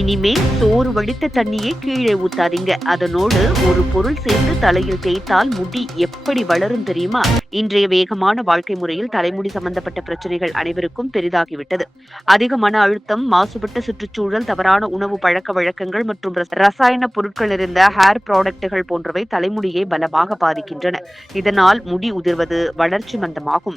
இனிமேல் சோறு வடித்த தண்ணியை கீழே ஊத்தாதீங்க. அதனோடு ஒரு பொருள் சேர்த்து தலையில் தேய்த்தால் முடி எப்படி வளரும் தெரியுமா? இன்றைய வேகமான வாழ்க்கை முறையில் தலைமுடி சம்பந்தப்பட்ட பிரச்சனைகள் அனைவருக்கும் பெரிதாகிவிட்டது. அதிக மன அழுத்தம் மாசுபட்ட சுற்றுச்சூழல் தவறான உணவு பழக்க வழக்கங்கள் மற்றும் ரசாயன பொருட்கள் நிறைந்த ஹேர் ப்ராடக்ட்டுகள் போன்றவை தலைமுடியை பலமாக பாதிக்கின்றன. இதனால் முடி உதிர்வது வளர்ச்சி மந்தமாகும்.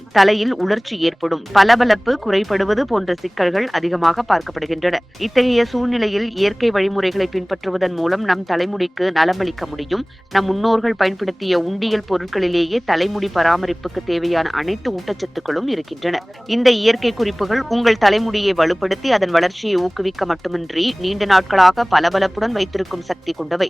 தலையில் உணர்ச்சி ஏற்படும். பளபளப்பு குறைபடுவது போன்ற சிக்கல்கள் அதிகமாக பார்க்கப்படுகின்றன. இத்தகைய சூழ்நிலையில் இயற்கை வழிமுறைகளை பின்பற்றுவதன் மூலம் நம் தலைமுடிக்கு நலமளிக்க முடியும். நம் முன்னோர்கள் பயன்படுத்திய உண்டியல் பொருட்களிலேயே தலைமுடி பராமரிப்புக்கு தேவையான அனைத்து ஊட்டச்சத்துக்களும் இருக்கின்றன. இந்த இயற்கை குறிப்புகள் உங்கள் தலைமுடியை வலுப்படுத்தி அதன் வளர்ச்சியை ஊக்குவிக்க மட்டுமின்றி நீண்ட நாட்களாக பளபளப்புடன் வைத்திருக்கும் சக்தி கொண்டவை.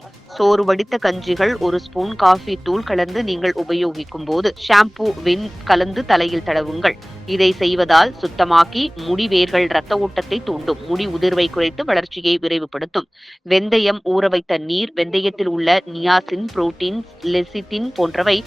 சோறு வடித்த கஞ்சிகள் ஒரு ஸ்பூன் காஃபி தூள் கலந்து நீங்கள் உபயோகிக்கும் போது ஷாம்பு வின் கலந்து தலையில் தடவுங்கள். இதை செய்வதால் சுத்தமாக்கி முடி வேர்கள் இரத்த ஓட்டத்தை தூண்டும். முடி உதிர்வை குறைத்து வளர்ச்சியை விரைவுபடுத்தும். வெந்தயம் ஊற வைத்த நீர் வெந்தயத்தில் உள்ள நியாசின் புரோட்டீன் லெசித்தின் போன்றவை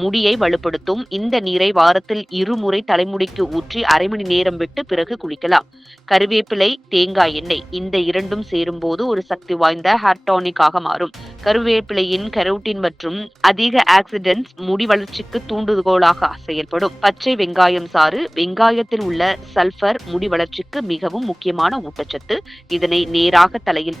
முடியை வலுப்படுத்தும். இந்த நீரை வாரத்தில் இருமுறை தலைமுடிக்கு ஊற்றி அரை மணி நேரம் விட்டு பிறகு குளிக்கலாம். கருவேப்பிலை தேங்காய் எண்ணெய் இந்த இரண்டும் சேரும்போது ஒரு சக்தி வாய்ந்த ஹேர் ஆக மாறும். கருவேப்பிலையின் கெரோட்டின் மற்றும் அதிக ஆக்சிடென்ட்ஸ் முடி வளர்ச்சிக்கு தூண்டுகோலாக செயல்படும். பச்சை வெங்காயம் சாறு வெங்காயத்தில் உள்ள சல்பர் முடி வளர்ச்சிக்கு மிகவும் முக்கியமான ஊட்டச்சத்து. இதனை நேராக தலையில்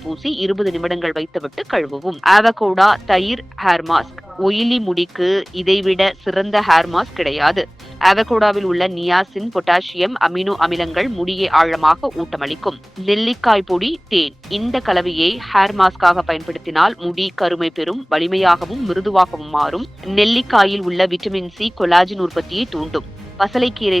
பூசி இருபது நிமிடங்கள் வைத்துவிட்டு கழுவவும். ஆவகோடா தயிர் ஹேர் மாஸ்க் ஒயிலி முடிக்கு இதைவிட சிறந்த ஹேர் மாஸ்க் கிடையாது. அவகோடாவில் உள்ள நியாசின் பொட்டாசியம் அமினோ அமிலங்கள் முடியை ஆழமாக ஊட்டமளிக்கும். நெல்லிக்காய் பொடி தேன். இந்த கலவையை ஹேர் மாஸ்காக பயன்படுத்தினால் முடி கருமை பெறும் வலிமையாகவும் மிருதுவாகவும் மாறும். நெல்லிக்காயில் உள்ள விட்டமின் சி கொலாஜின் உற்பத்தியை தூண்டும். பசலைக்கீரை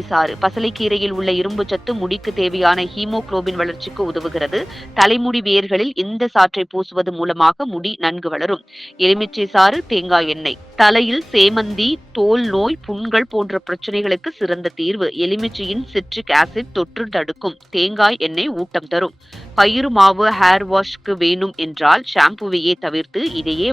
சாறு. பசலைக்கீரையில் உள்ள இரும்பு சத்து முடிக்கு தேவையான ஹீமோக்ளோபின் வளர்ச்சிக்கு உதவுகிறது. தலைமுடி வேர்களில் இந்த சாற்றை பூசுவது மூலமாக முடி நன்கு வளரும். எலுமிச்சை சாறு தேங்காய் எண்ணெய். தலையில் சேமந்தி தோல் நோய் புண்கள் போன்ற பிரச்சனைகளுக்கு சிறந்த தீர்வு. எலுமிச்சையின் சிட்ரிக் ஆசிட் தொற்று தடுக்கும். தேங்காய் எண்ணெய் ஊட்டம் தரும். பயிறு மாவு ஹேர் வாஷ்க்கு வேணும் என்றால் ஷாம்புவையே தவிர்த்து இதையே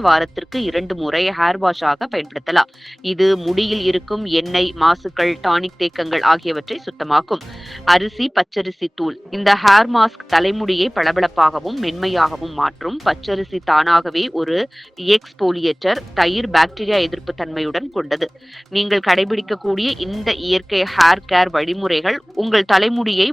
வாரத்திற்கு இரண்டு முறை ஹேர் வாஷாக பயன்படுத்தலாம். இது முடியில் இருக்கும் எண்ணெய் மாசுக்கள் டானிக் தேக்கங்கள் ஆகியவற்றை சுத்தமாக்கும். அரிசி பச்சரிசி தூள். இந்த ஹேர் மாஸ்க் தலைமுடியை பளபளப்பாகவும் மென்மையாகவும் மாற்றும். பச்சரிசி தானாகவே ஒரு எக்ஸ்போலியேட்டர் தயிர் பாக்டீரியா எதிர்ப்பு தன்மையுடன் கொண்டது. நீங்கள் கடைபிடிக்கக்கூடிய இந்த இயற்கை ஹேர் கேர் வழிமுறைகள் உங்கள் தலைமுடியை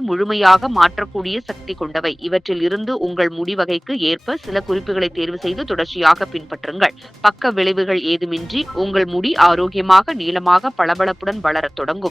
முழுமையாக மாற்றக்கூடிய சக்தி கொண்டவை. இவற்றில் இருந்து உங்கள் முடிவகைக்கு ஏற்ப சில குறிப்புகளை தேர்வு செய்து தொடர்ச்சியாக பின்பற்றுங்கள். பக்க விளைவுகள் ஏதுமின்றி உங்கள் முடி ஆரோக்கியமாக நீளமாக பளபளப்புடன் வளரத் தொடங்கும்.